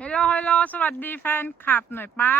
ฮลโลฮลโลสวัสดีแฟนคลับหน่อยป้า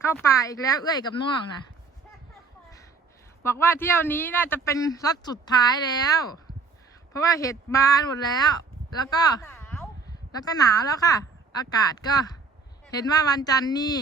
เข้าป่าอีกแล้วเอื้อยกับน้องนะบอกว่าเที่ยวนี้น่าจะเป็นรถสุดท้ายแล้ว เพราะว่าเห็ดบานหมดแล้ว แล้วก็ แล้วก็หนาวแล้วค่ะ อากาศก็ เห็นว่าวันจันทร์นี่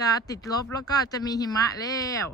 จะติดลบแล้วก็จะมีหิมะแล้ว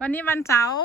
วันนี้วันเสาร์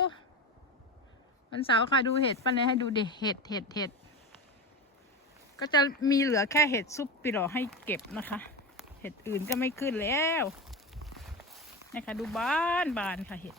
วันเสาร์ค่ะดูเห็ดป้าเนยให้ดูเด็เห็ดเห็ดเห็ด ก็จะมีเหลือแค่เห็ดซุปปิโรให้เก็บนะคะ เห็ดอื่นก็ไม่ขึ้นแล้วนะคะดูบานบานค่ะเห็ด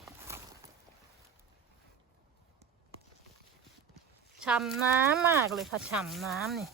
ฉ่ำน้ำมากเลยค่ะฉ่ำน้ำนี่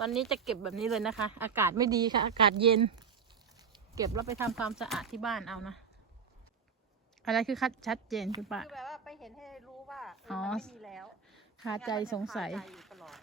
วันนี้จะเก็บแบบนี้เลยนะคะ อากาศไม่ดีค่ะ อากาศเย็น เก็บแล้วไปทำความสะอาดที่บ้านเอานะ อะไรคือคัดชัดเจนคุณป้า คือแบบว่าไปเห็นให้รู้ว่าเออ๋ออมันไม่มีแล้วคาใจสงสัยคาใจอยู่ตลอด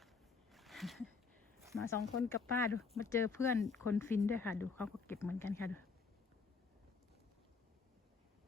มาสองคนกับป้าดู มาเจอเพื่อนคนฟินด้วยค่ะ ดูเขาก็เก็บเหมือนกันค่ะดู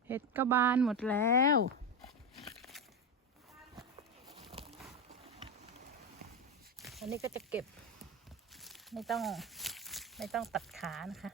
เห็ดก็บานหมดแล้ว อันนี้ก็จะเก็บ ไม่ต้อง ไม่ต้องตัดขานะคะ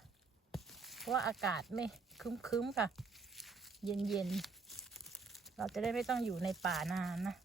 เพราะว่าอากาศไม่ครึ้มๆค่ะ เย็นๆ เราจะได้ไม่ต้องอยู่ในป่านานนะ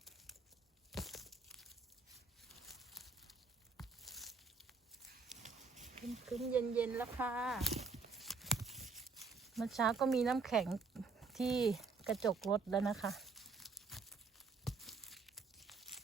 คืนเย็นๆแล้วค่ะเมื่อเช้าก็มีน้ำแข็งที่กระจกรถแล้วนะคะ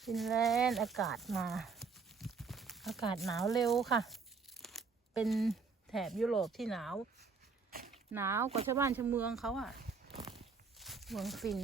ฟินแลนด์อากาศมา อากาศหนาวเร็วค่ะ เป็นแถบยุโรปที่หนาว หนาวกว่าชาวบ้านชาวเมืองเขาอะเมืองฟิน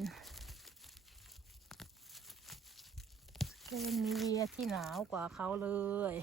ส เกนเวียที่หนาวกว่าเขาเลย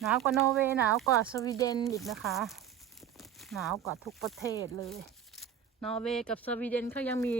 หนาวกว่านอร์เวย์หนาวกว่าสวีเดนอีกนะคะ หนาวกว่าทุกประเทศเลย นอร์เวย์กับสวีเดนเขายังมี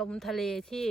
ลมทะเลที่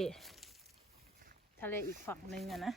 ทะเลอีกฝั่งหนึ่งอะนะ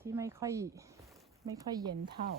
ที่ไม่ค่อยไม่ค่อยเย็นเท่า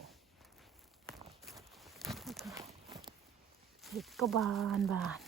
เห็ดก็บานบาน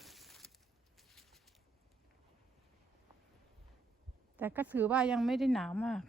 แต่ก็ถือว่ายังไม่ได้หนาวมาก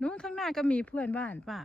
นู้นข้างหน้าก็มีเพื่อนบ้านป่ะ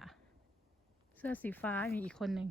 เสื้อสีฟ้ามีอีกคนหนึ่ง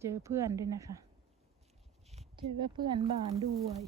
เจอเพื่อนด้วยนะคะ เจอเพื่อนบ้านด้วย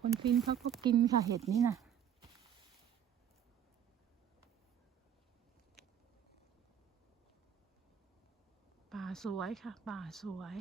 คนฟินเขาก็กินค่ะเห็ดนี่นะป่าสวยค่ะ ป่าสวย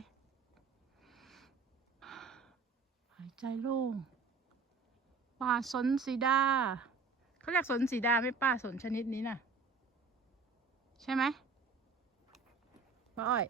หายใจโล่ง ป่าสนสีดาเขาเรียกสนสีดาไม่ป้าสนชนิดนี้น่ะ ใช่ไหมป้าอ้อย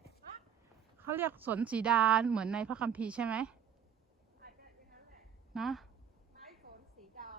เขาเรียกสนสีดาเหมือนในพระคัมภีร์ใช่ไหมเนาะไม้สนสีดา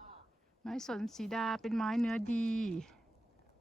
ไม้สนสีดาเป็นไม้เนื้อดี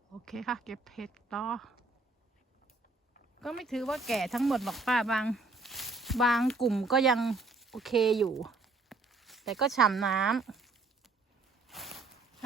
โอเคค่ะ เก็บเห็ดต่อ ก็ไม่ถือว่าแก่ทั้งหมดหรอกป้าบาง บางกลุ่มก็ยังโอเคอยู่ แต่ก็ฉ่ำน้ำ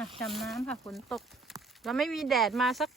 ค่ะจำน้ำค่ะฝนตกแล้วไม่มีแดดมาสัก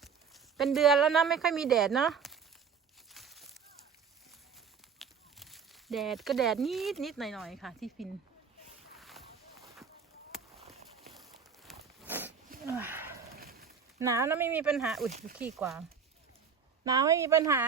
เป็นเดือนแล้วนะ ไม่ค่อยมีแดดเนาะแดดก็แดดนิดนิดหน่อยหน่อยๆค่ะ ที่ฟินหนาวนะไม่มีปัญหา อุ้ยขี้กวางหนาวไม่มีปัญหา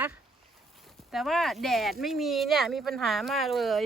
แต่ว่าแดดไม่มีเนี่ยมีปัญหามากเลย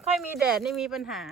ไม่ค่อยมีแดดนี่มีปัญหา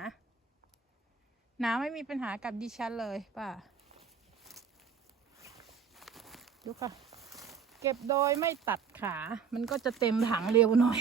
หนาวไม่มีปัญหากับดิฉันเลยป้าดูค่ะ เก็บโดยไม่ตัดขา มันก็จะเต็มถังเร็วหน่อย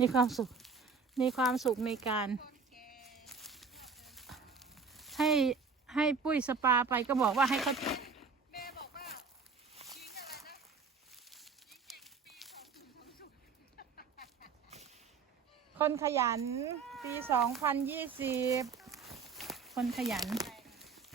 มีความสุข มีความสุขในการ ให้ให้ปุ้ยสปาไปก็บอกว่าให้เขา แม่บอกว่ายิงอะไรนะยิงเก่งปีสองศูนย์สองศูนย์ คนขยัน ปีสองพันยี่สิบคนขยัน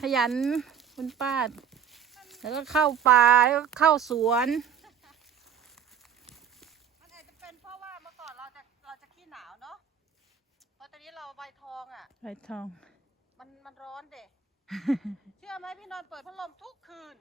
ขยันคุณป้าแล้วก็เข้าป่าแล้วก็เข้าสวน มันอาจจะเป็นเพราะว่าเมื่อก่อนเราจะเราจะขี้หนาวเนาะเพราะตอนนี้เราใบทองอะ ใบทอง มันมันร้อนเด็เชื่อไหมพี่นอนเปิดพัดลมทุกคืน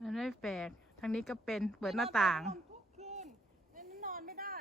มันไม่แปลกทางนี้ก็เป็นเปิดหน้าต่าง นอนทุกคืนในนั้นนอนไม่ได้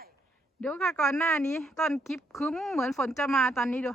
เดี๋ยวค่ะก่อนหน้านี้ ตอนคลิปครึ้มเหมือนฝนจะมาตอนนี้ดู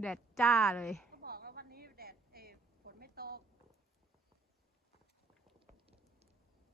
แดดจ้าเลยก็บอกแล้ววันนี้แดดเออฝนไม่ตก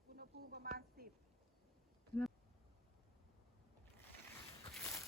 อุณหภูมิประมาณสิบ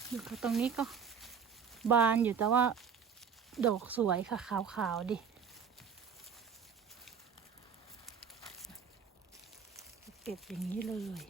อยู่ค่ะตรงนี้ก็ บานอยู่แต่ว่า ดอกสวยค่ะ ขาวๆดิเก็บอย่างนี้เลย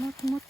มดมด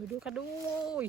ดูดูค่ะดูย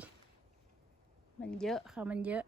มันเยอะค่ะมันเยอะ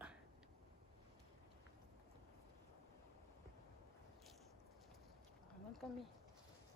มันก็มี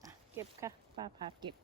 อะเก็บค่ะป้าพาเก็บ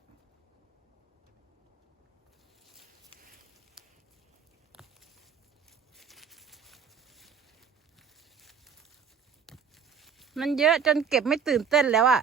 มันเยอะจนเก็บไม่ตื่นเต้นแล้วอะ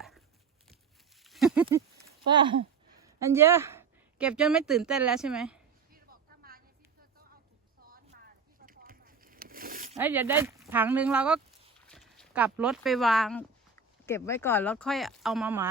ป้ามันเยอะ เก็บจนไม่ตื่นเต้นแล้วใช่ไหม พี่บอกถ้ามาเนี่ยพี่ก็ต้องเอาถุงซ้อนมาพี่ก็ซ้อนมา แล้วเดี๋ยวได้ถังหนึ่งเราก็กลับรถไปวาง เก็บไว้ก่อนแล้วค่อยเอามาหม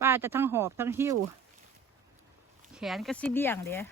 ป้าจะทั้งหอบทั้งหิ้ว แขนก็สิเดี่ยงเดีย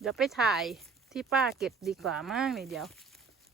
เดี๋ยวไปถ่ายที่ป้าเก็บดีกว่ามากเลยเดี๋ยว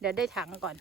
เดี๋ยวได้ถังก่อน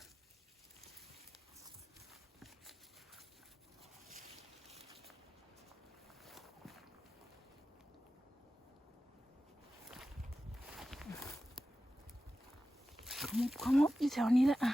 ขมุบขมุบอยู่แถวนี้แหละอะ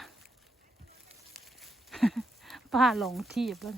ป้าหลงทีบแล้ว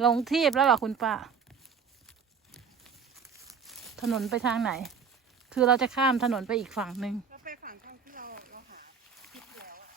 หลงทีบแล้วเหรอคุณป้า ถนนไปทางไหน คือเราจะข้ามถนนไปอีกฝั่งหนึ่งเราไปฝั่งทางที่เราเราหาคลิปแล้วอะ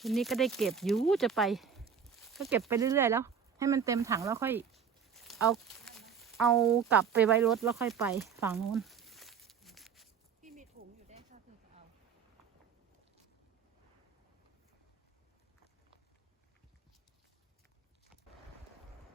ทีนี้ก็ได้เก็บยูจะไป ก็เก็บไปเรื่อยๆแล้ว ให้มันเต็มถังแล้วค่อย เอาเอากลับไปไว้รถแล้วค่อยไปฝั่งนู้นพี่มีถุงอยู่ได้ถ้าเธอจะเอา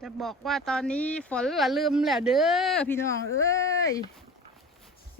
จะบอกว่าตอนนี้ฝนละลืมแล้วเด้อพี่น้องเอ้ย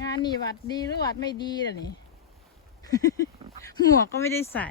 งานนี่วัดดีหรือวัดไม่ดีล่ะนี่ หมวกก็ไม่ได้ใส่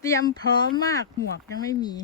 เตรียมพร้อมมากหมวกยังไม่มี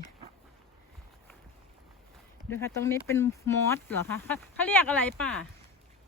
ดูค่ะตรงนี้เป็นมอสเหรอคะเขาเขาเรียกอะไรป่ะ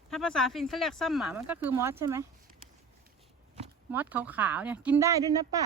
ถ้าภาษาฟินเขาเรียกซ้ำหมามันก็คือมอสใช่ไหมมอสขาวๆเนี่ย กินได้ด้วยนะป้า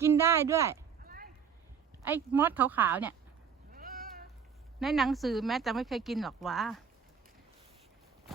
กินได้ด้วย ไอ้มอสขาวๆเนี่ย ในหนังสือแม้แต่ไม่เคยกินหรอกวะ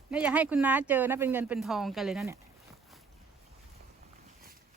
เนี่ยอย่าให้คุณน้าเจอนะเป็นเงินเป็นทองกันเลยนะเนี่ย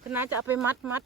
คุณน้าจะเอาไปมัดมัด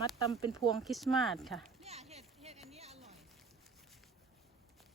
มัดทำเป็นพวงคริสต์มาสค่ะเนี่ยเห็ดเห็ดอันนี้อร่อย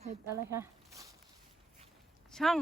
เห็ดอะไรคะช่อง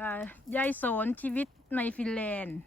อ่อยายสอนชีวิตในฟินแลนด์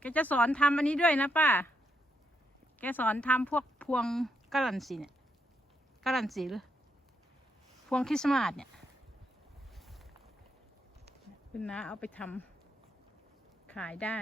แกจะสอนทำอันนี้ด้วยนะป้า แกสอนทำพวกพวงกะหล่ำสีเนี่ย กะหล่ำสีหรือพวงคริสต์มาสเนี่ยคุณน้าเอาไปทำขายได้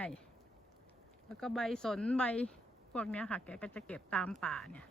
แล้วก็ใบสนใบพวกเนี้ยค่ะ แกก็จะเก็บตามป่าเนี่ย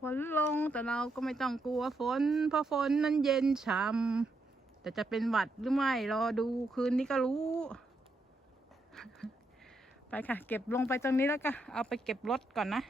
ฝนลงแต่เราก็ไม่ต้องกลัวฝน เพราะฝนนั้นเย็นฉ่ำแต่จะเป็นหวัดหรือไม่ รอดูคืนนี้ก็รู้ ไปค่ะ เก็บลงไปตรงนี้แล้วก็เอาไปเก็บรถก่อนนะ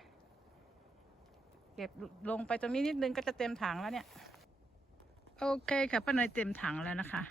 เก็บลงไปตรงนี้นิดนึงก็จะเต็มถังแล้วเนี่ย โอเคค่ะป้าเนยเต็มถังแล้วนะคะ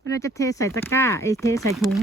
ป้าเนยจะเทใส่ตะกร้าไอเทใส่ถุง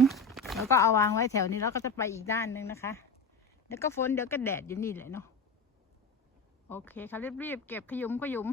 แล้วก็เอาวางไว้แถวนี้แล้วก็จะไปอีกด้านหนึ่งนะคะ แล้วก็ฝนเดี๋ยวก็แดดอยู่นี่แหละเนาะโอเคค่ะรีบๆเก็บขยุมขยุม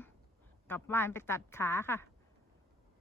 กลับบ้านไปตัดขาค่ะ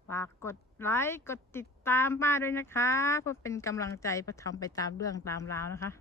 ฝากกดไลค์กดติดตามป้าด้วยนะคะ เพื่อเป็นกำลังใจประทำไปตามเรื่องตามราวนะคะ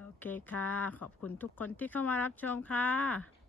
โอเคค่ะ ขอบคุณทุกคนที่เข้ามารับชมค่ะ